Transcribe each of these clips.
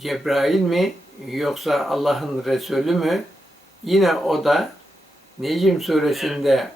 Cebrail mi yoksa Allah'ın Resulü mü? Yine o da Necim suresinde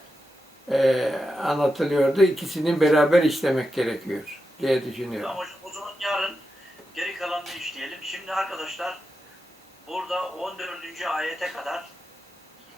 e, anlatılıyordu. İkisini beraber işlemek gerekiyor diye düşünüyorum. Tamam hocam o zaman yarın geri kalanını işleyelim. Şimdi arkadaşlar burada 14. ayete kadar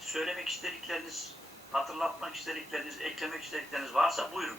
söylemek istedikleriniz, hatırlatmak istedikleriniz, eklemek istedikleriniz varsa buyurun.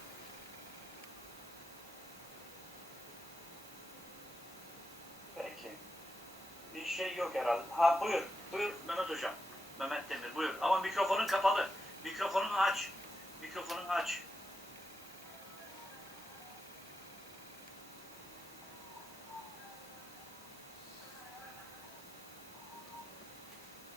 Bir şey yok herhalde. Ha buyur. Buyur Mehmet Hocam. Mehmet Demir buyur. Ama mikrofonun kapalı. Mikrofonunu aç. Mikrofonunu aç.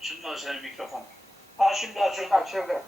Şimdi senin mikrofon. Ha şimdi açıldı. Açıldı.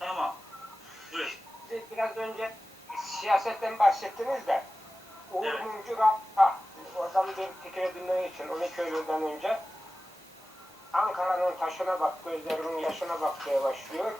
Tamam. Buyur. Siz biraz önce siyasetten bahsettiniz de Uğur Evet. Mumcu Rapta oradan bir fikir edinmek için 12 Eylül'den önce Ankara'nın taşına bak, gözlerimin yaşına bak diye başlıyor.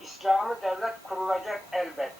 İslam'ı devlet kurulacak elbet.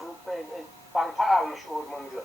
Bu, e, e, Banta almış Uğur Mumcu.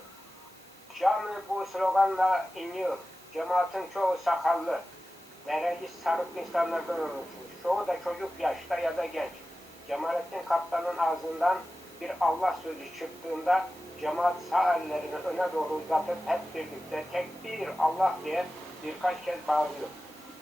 Cami bu sloganla iniyor. Cemaatin çoğu sakallı. Bereli sarık insanlardan oluşmuş. Çoğu da çocuk yaşta ya da genç. Cemalettin Kaptan'ın ağzından bir Allah sözü çıktığında cemaat sağ ellerini öne doğru uzatıp hep birlikte tek bir Allah diye birkaç kez bağırıyor.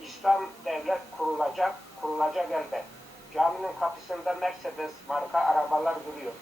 İslam devlet kurulacak, kurulacak elbet. Caminin kapısında Mercedes marka arabalar duruyor.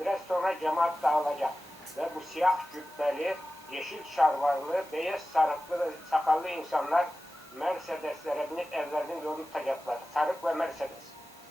Biraz sonra cemaat dağılacak. Ve bu siyah cübbeli, yeşil şarvarlı, beyaz sarıklı ve sakallı insanlar Mercedeslere binip evlerinin yolunu tutacaklar. Sarık ve Mercedes.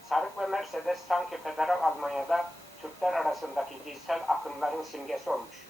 Sarık ve Mercedes sanki federal Almanya'da Türkler arasındaki cinsel akımların simgesi olmuş.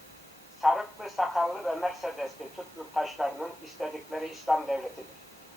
Sarıklı, sakallı ve Mercedesli Türk yurttaşlarının istedikleri İslam devletidir.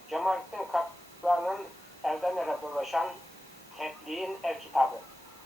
Cemalettin Kaplan'ın elden ele dolaşan Tebliğin El Kitabı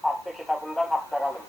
adlı kitabından aktaralım.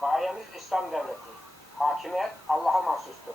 Gayemiz İslam devleti. Hakimiyet Allah'a mahsustur.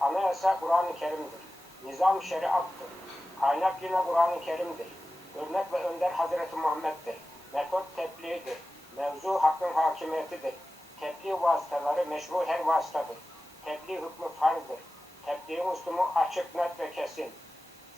Anayasa Kur'an-ı Kerim'dir. Nizam şeriattır. Kaynak yine Kur'an-ı Kerim'dir. Örnek ve önder Hazreti Muhammed'dir. Metot tebliğidir. Mevzu hakkın hakimiyetidir. Tebliğ vasıtaları meşru her vasıtadır. Tebliğ hükmü farzdır. Tebliğin uslumu açık, net ve kesin.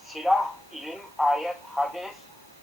Silah, ilim, ayet, hadis,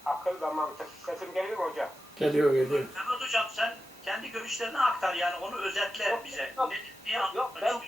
akıl ve mantık. Sesim geliyor mu hocam? Geliyor geliyor. Mehmet Hocam sen kendi görüşlerini aktar yani onu özetle Yok, bize. yok. Ne, niye Yok, ben- istiyorsun?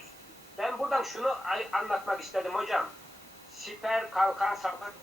Ben buradan şunu anlatmak istedim hocam. Siper, kalkan, sapık,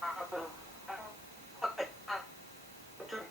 bütün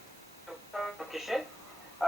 kişi e,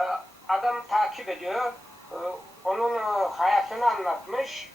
adam takip ediyor. E, Onun e, hayatını anlatmış.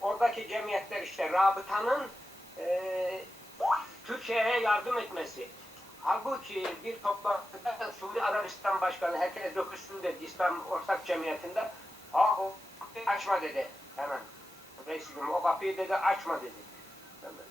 Oradaki cemiyetler işte rabıtanın Türkiye'ye yardım etmesi. Halbuki bir toplantıda Suudi Arabistan Başkanı herkes dokuzsun dedi İslam Ortak Cemiyeti'nde. Ha o açma dedi hemen. Reisim o kapıyı dedi açma dedi.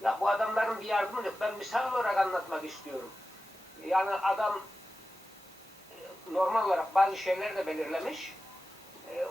Ya bu adamların bir yardımı yok. Ben misal olarak anlatmak istiyorum. Yani adam e, normal olarak bazı şeyler de belirlemiş. E,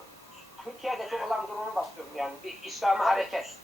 Türkiye'deki olan durumu bakıyorum yani bir İslami hareket.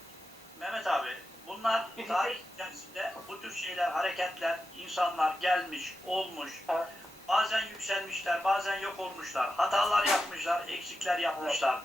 Mehmet abi bunlar tarih içerisinde bu tür şeyler, hareketler, insanlar gelmiş, olmuş. Evet. Bazen yükselmişler, bazen yok olmuşlar. Hatalar yapmışlar, eksikler yapmışlar.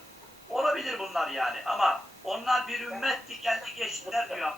Olabilir bunlar yani ama bir ümmetti geldi geçtiler diyor.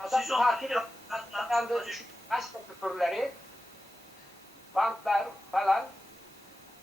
Adam Siz onları yaptıklarla gazete türleri, banklar falan.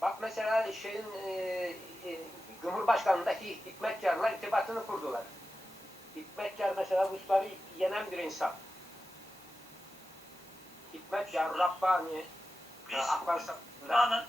Bak mesela şeyin e, e, Cumhurbaşkanı'ndaki Hikmet Yar'la irtibatını kurdular. Hikmet Yar mesela Rusları yenen bir insan. Hikmet Yar, Rabbani, e. Kur'an'ın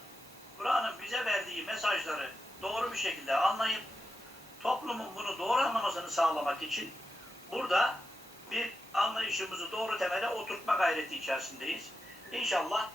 Kur'an'ın bize verdiği mesajları doğru bir şekilde anlayıp toplumun anlamasını sağlamak için burada bir anlayışımızı doğru temele oturtma gayreti içerisindeyiz. İnşallah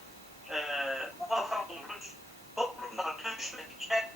eee muvaffak oluruz. Toplumlar dönüşmedikçe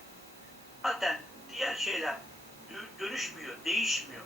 zaten diğer şeyler dö- dönüşmüyor, değişmiyor.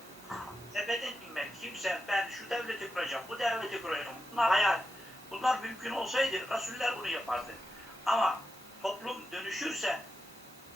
Tepeden inmek, kimse ben şu devleti kuracağım, bu devleti kuracağım. Bunlar hayal. Bunlar mümkün olsaydı Resuller bunu yapardı. Ama toplum dönüşürse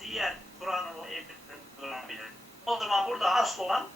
diğer Kur'an'ın o emirlerini durabilir. O zaman burada asıl olan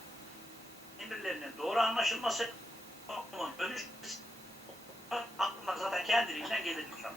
emirlerinin doğru anlaşılması, toplumun dönüşmesi, aklı Bunlar zaten kendiliğinden gelir inşallah.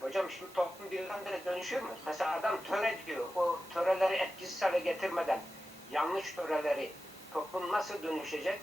Hocam şimdi toplum birdenbire dönüşür mü? Mesela adam töre diyor. O töreleri etkisiz hale getirmeden yanlış töreleri toplum nasıl dönüşecek?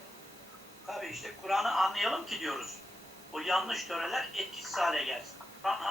Tabii işte Kur'an'ı anlayalım ki diyoruz. O yanlış töreler etkisiz hale gelsin. Kur'an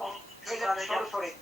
onun etkisiz şöyle bir soru sorayım.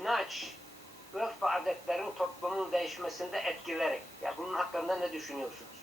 İnanç, örf ve adetlerin toplumun değişmesinde etkileri. Ya bunun hakkında ne düşünüyorsunuz?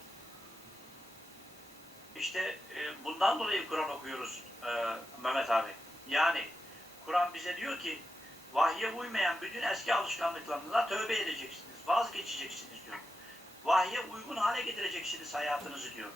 İşte e, bundan dolayı Kur'an okuyoruz e, Mehmet abi. Yani Kur'an bize diyor ki vahye uymayan bütün eski alışkanlıklarınıza tövbe edeceksiniz, vazgeçeceksiniz diyor. Vahye uygun hale getireceksiniz hayatınızı diyor.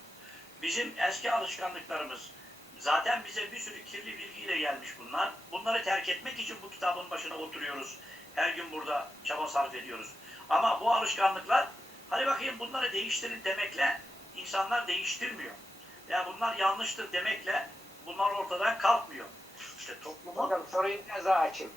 Bizim eski alışkanlıklarımız zaten bize bir sürü kirli bilgiyle gelmiş bunlar. Bunları terk etmek için bu kitabın başına oturuyoruz. Her gün burada çaba sarf ediyoruz. Ama bu alışkanlıklar hadi bakayım bunları değiştirin demekle insanlar değiştirmiyor. Ya bunlar yanlıştır demekle bunlar ortadan kalkmıyor. İşte toplumun Hocam soruyu biraz daha açayım.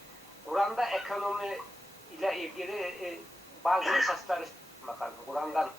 Kur'an'da ekonomi ile ilgili e, bazı esasları bakalım. Kur'an'dan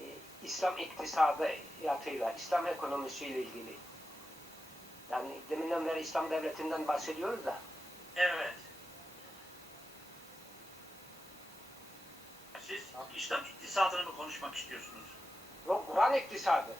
e, İslam iktisadıyla, İslam ekonomisiyle ilgili. Yani deminden beri İslam devletinden bahsediyoruz da. evet. Siz İslam iktisadını mı konuşmak istiyorsunuz? Yok Kur'an iktisadı.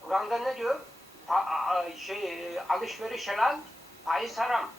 Kur'an'da ne diyor? Pa- şey, e, alışveriş helal, faiz haram.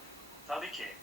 Tabii ki.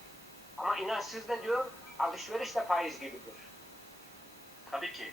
Ama inançsız ne diyor? Alışveriş de faiz gibidir. Tabii ki.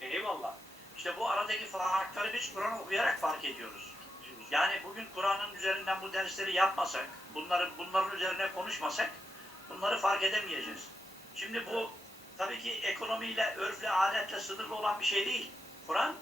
Eyvallah. İşte bu aradaki farkları biz Kur'an okuyarak fark ediyoruz. Yani bugün Kur'an'ın üzerinden bu dersleri yapmasak, bunları bunların üzerine konuşmasak bunları fark edemeyeceğiz. Şimdi bu tabii ki ekonomiyle, örfle, adetle sınırlı olan bir şey değil. Kur'an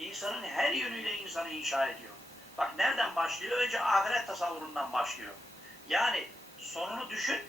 insanın her yönüyle insanı inşa ediyor. Bak nereden başlıyor? Önce ahiret tasavvurundan başlıyor. Yani sonunu düşün,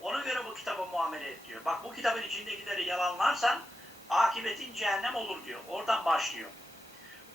ona göre bu kitaba muamele et diyor. Bak bu kitabın içindekileri yalanlarsan akibetin cehennem olur diyor. Oradan başlıyor.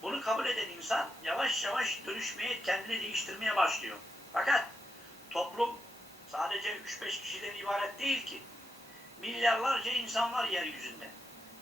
Bunu kabul eden insan yavaş yavaş dönüşmeye, kendini değiştirmeye başlıyor. Fakat toplum sadece 3-5 kişiden ibaret değil ki. Milyarlarca insan var yeryüzünde.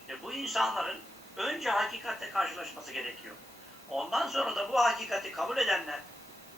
İşte bu insanların önce hakikatle karşılaşması gerekiyor. Ondan sonra da bu hakikati kabul edenler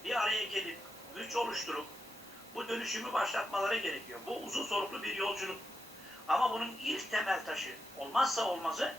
bir araya gelip güç oluşturup bu dönüşümü başlatmaları gerekiyor. Bu uzun soluklu bir yolculuk. Ama bunun ilk temel taşı olmazsa olmazı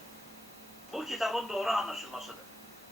bu kitabın doğru anlaşılmasıdır.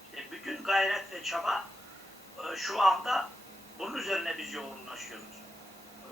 İşte bütün gayret ve çaba e, şu anda bunun üzerine biz yoğunlaşıyoruz.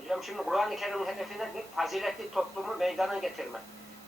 Hocam şimdi Kur'an-ı Kerim'in hedefi nedir? Faziletli toplumu meydana getirmek.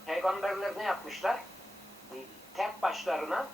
Peygamberler ne yapmışlar? Tek başlarına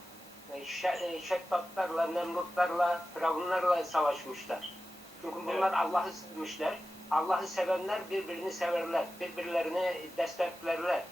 e, e, şeddatlarla, nemrutlarla, firavunlarla savaşmışlar. Çünkü bunlar Allah'ı sevmişler. Allah'ı sevenler birbirini severler, birbirlerini desteklerler.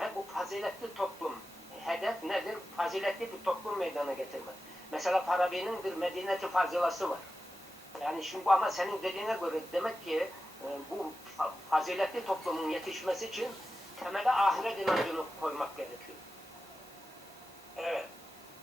Ve bu faziletli toplum, hedef nedir? Faziletli bir toplum meydana getirmek. Mesela Farabi'nin bir Medine-i Fazılası var. Yani şimdi bu ama senin dediğine göre demek ki bu fa- faziletli toplumun yetişmesi için temele ahiret inancını koymak gerekiyor. Evet.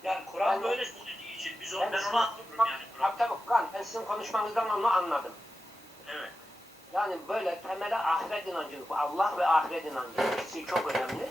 Yani Kur'an Ben- böyle söylediği için biz onu, ben sizin- onu anlıyorum yani Kur'an. Tabii tabii Kur'an. Ben sizin konuşmanızdan onu anladım. Evet. Yani böyle temele ahiret inancını, bu Allah ve ahiret inancı ikisi çok önemli.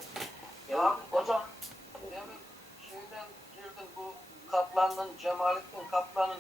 Ya, o zaman Demin şeyden girdim bu Kaplan'ın, Cemalettin Kaplan'ın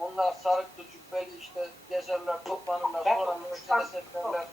onlar sarıklı cübbeli işte gezerler, toplanırlar, Ben- sonra mürşide seferler.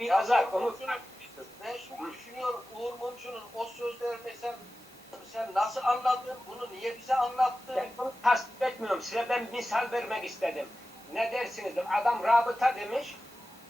bir azar ben onu Ben şimdi düşünüyorum Uğur Mumcu'nun o sözlerini sen sen nasıl anladın? Bunu niye bize anlattın? Ben bunu tasvip etmiyorum. Size ben misal vermek istedim. Ne dersiniz? Adam rabıta demiş.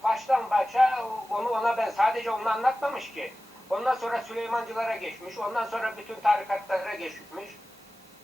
Baştan başa onu ona ben sadece onu anlatmamış ki. Ondan sonra Süleymancılara geçmiş. Ondan sonra bütün tarikatlara geçmiş.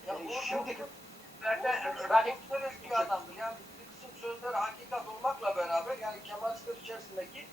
Ya E, Şimdi Böyle bir adamdır. Yani bir kısım sözleri hakikat olmakla beraber yani Kemalistler içerisindeki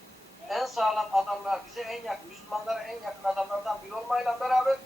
en sağlam adamlar, bize en yakın, Müslümanlara en yakın adamlardan biri olmayla beraber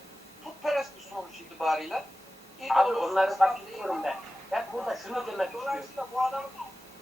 putperest bir sonuç itibariyle. Abi İdolü, onları bakıyorum değil. ben. Ben burada şunu demek istiyorum. Dolayısıyla bu adamın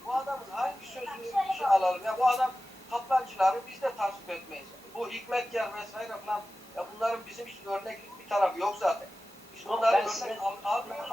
bu adamın hangi sözünü işe alalım ya bu adam kaplancıları biz de tasvip etmeyiz. Bu hikmetkar vesaire falan ya bunların bizim için örneklik bir tarafı yok zaten. Biz bunları örnek al, almıyoruz.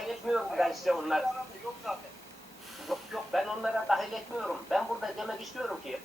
Dahil etmiyorum ben size onları. Yok. Yok ben onlara dahil etmiyorum. Ben burada demek istiyorum ki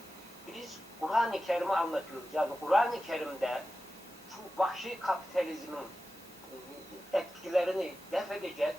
biz Kur'an-ı Kerim'i anlatıyoruz. Yani Kur'an-ı Kerim'de şu vahşi kapitalizmin e, etkilerini def edecek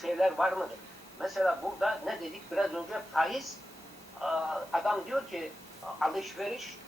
şeyler var mıdır? Mesela burada ne dedik biraz önce faiz adam diyor ki alışveriş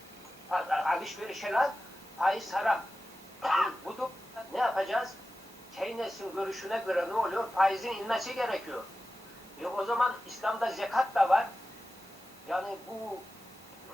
alışveriş helal faiz haram. Bu da ne yapacağız? Keynes'in görüşüne göre ne oluyor? Faizin inmesi gerekiyor. E o zaman İslam'da zekat da var. Yani bu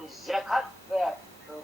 zekat ve e,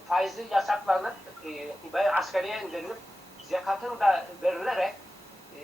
faizi yasaklanıp e, asgariye indirilip zekatın da verilerek e,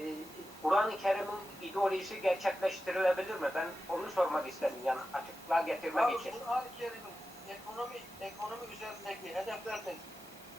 Kur'an-ı Kerim'in ideolojisi gerçekleştirilebilir mi? Ben onu sormak istedim yani açıklığa getirmek Abi için. Kur'an-ı Kerim'in ekonomi, ekonomi üzerindeki hedeflerinin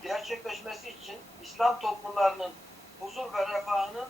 gerçekleşmesi için İslam toplumlarının huzur ve refahının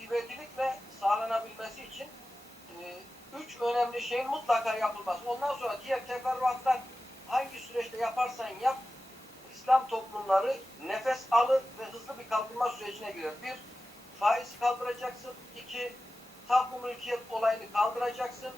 ivedilikle sağlanabilmesi için e, üç önemli şeyin mutlaka yapılması. Ondan sonra diğer teferruatlar hangi süreçte yaparsan yap İslam toplumları nefes alır ve hızlı bir kalkınma sürecine girer. Bir, faiz kaldıracaksın. İki, tapu mülkiyet olayını kaldıracaksın.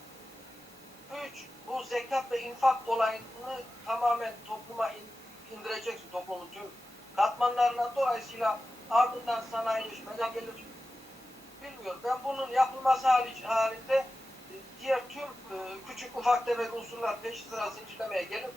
Üç, bu zekat ve infak olayını tamamen topluma in- indireceksin toplumun tüm katmanlarına. Dolayısıyla ardından sanayileşmede gelir. Bilmiyorum. Ben bunun yapılması hariç, halinde e, diğer tüm e, küçük ufak tefek unsurlar peş sıra zincirlemeye gelir.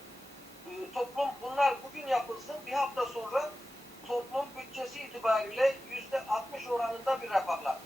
E, toplum bunlar bugün yapılsın. Bir hafta sonra toplum bütçesi itibariyle yüzde 60 oranında bir refahlar.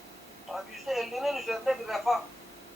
Yüzde 50'nin üzerinde bir refah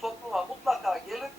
topluma mutlaka gelir.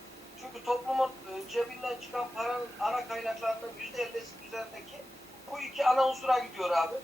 Çünkü toplumun cebinden çıkan paranın ana kaynaklarının yüzde 50'si üzerindeki bu iki ana unsura gidiyor abi.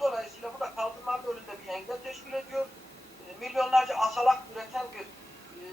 Dolayısıyla bu da kaldırmanın önünde bir engel teşkil ediyor. E, milyonlarca asalak üreten bir e,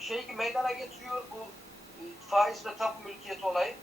şeyi meydana getiriyor bu e, faiz ve tapu mülkiyet olayı.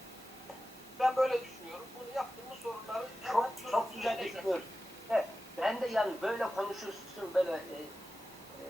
Ben böyle düşünüyorum. Bunu yaptığımız sorunları Çok çok güzel çözümlemeye düşünüyor. Evet, ben de yani böyle konuşursun böyle e, e,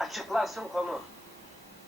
açıklansın konu.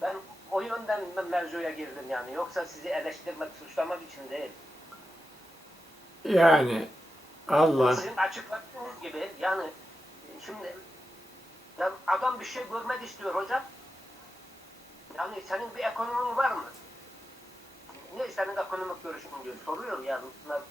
Ben o yönden ben mevzuya girdim yani. Yoksa sizi eleştirmek, suçlamak için değil. Yani Allah Sizin açıkladığınız gibi yani e, şimdi ya adam bir şey görmek istiyor hocam. Yani senin bir ekonomin var mı? Ne senin ekonomik görüşün diyor. Soruyor yani. Bunlar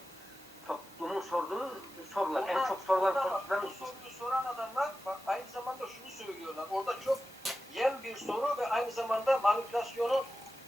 toplumun sorduğu sorular. En Orada- çok sorulan sorular Bu soruyu soran adamlar bak, aynı zamanda şunu söylüyorlar. Orada çok yem bir soru ve aynı zamanda manipülasyonu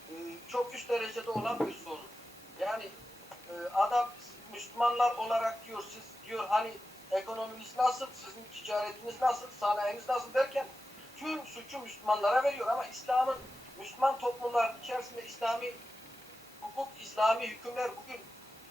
e, çok üst derecede olan bir soru. Yani e, adam Müslümanlar olarak diyor siz diyor hani ekonominiz nasıl, sizin ticaretiniz nasıl, sanayiniz nasıl derken tüm suçu Müslümanlara veriyor ama İslam'ın Müslüman toplumlar içerisinde İslami hukuk, İslami hükümler bugün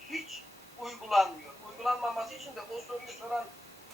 hiç uygulanmıyor. Uygulanmaması için de o soruyu soran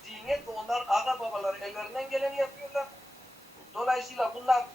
zihniyet ve onların ana babaları ellerinden geleni yapıyorlar. Dolayısıyla bunlar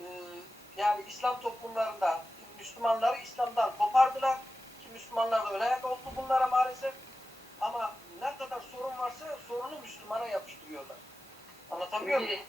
e, yani İslam toplumlarında Müslümanları İslam'dan kopardılar. Ki Müslümanlar da öyle oldu bunlara maalesef. Ama ne kadar sorun varsa sorunu Müslümana yapıştırıyorlar. Şimdi,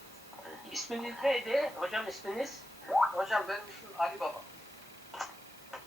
isminiz neydi? Hocam isminiz? Hocam benim ismim Ali Baba.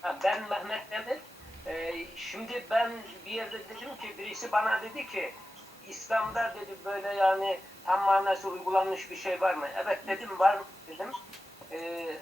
Ha, ben Mehmet Demir. Ee, şimdi ben bir yerde dedim ki birisi bana dedi ki İslam'da dedi böyle yani tam manası uygulanmış bir şey var mı? Evet dedim var dedim. Ee,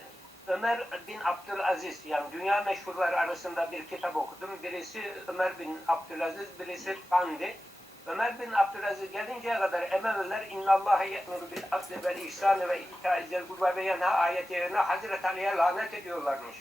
Ömer bin Abdülaziz yani dünya meşhurları arasında bir kitap okudum. Birisi Ömer bin Abdülaziz, birisi Kandi. Ömer bin Abdülaziz gelinceye kadar Emeviler innallâhe ye'muru bil adli vel ihsani ve itâi zel kurba ve yenha ayeti yerine Hazreti Ali'ye lanet ediyorlarmış.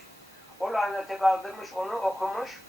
O laneti kaldırmış, onu okumuş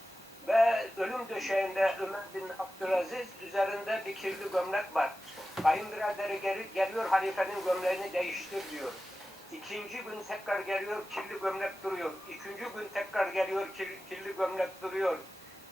ve ölüm döşeğinde Ömer bin Abdülaziz üzerinde bir kirli gömlek var. Kayınbiraderi geri, geliyor halifenin gömleğini değiştir diyor. İkinci gün tekrar geliyor kirli gömlek duruyor. Üçüncü gün tekrar geliyor kirli, kirli gömlek duruyor.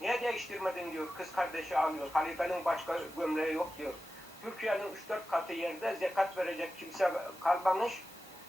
Niye değiştirmedin diyor. Kız kardeşi alıyor. Halifenin başka gömleği yok diyor. Türkiye'nin 3-4 katı yerde zekat verecek kimse kalmamış.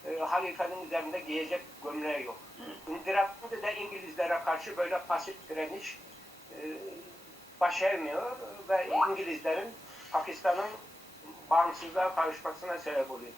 E, halifenin üzerinde giyecek gömleği yok. İndiratlı da İngilizlere karşı böyle pasif direniş e, başarmıyor ve İngilizlerin Pakistan'ın bağımsızlığa kavuşmasına sebep oluyor.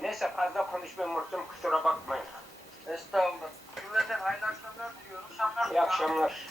Neyse fazla konuşmayayım Muhsin kusura bakmayın. Estağfurullah. Cümleten hayırlı akşamlar. İyi akşamlar.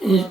İn-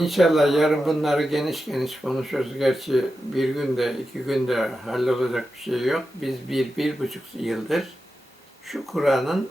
İnşallah yarın bunları geniş geniş konuşuruz. Gerçi bir günde, iki günde hallolacak bir şey yok. Biz bir, bir buçuk yıldır şu Kur'an'ın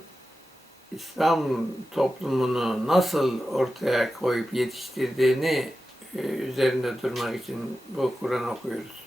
İslam toplumunu nasıl ortaya koyup yetiştirdiğini e, üzerinde durmak için bu Kur'an okuyoruz.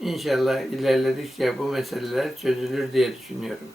İnşallah ilerledikçe bu meseleler çözülür diye düşünüyorum.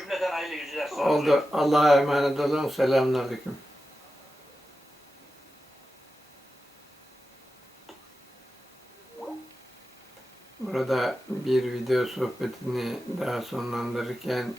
Cümleden hayırlı geceler. Sağ. Oldu. Allah'a emanet olun. Selamünaleyküm. Burada bir video sohbetini daha sonlandırırken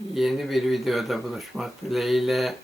yeni bir videoda buluşmak dileğiyle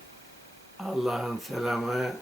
Allah'ın selamı,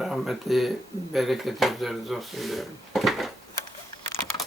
rahmeti, bereketi üzerinize olsun diyorum.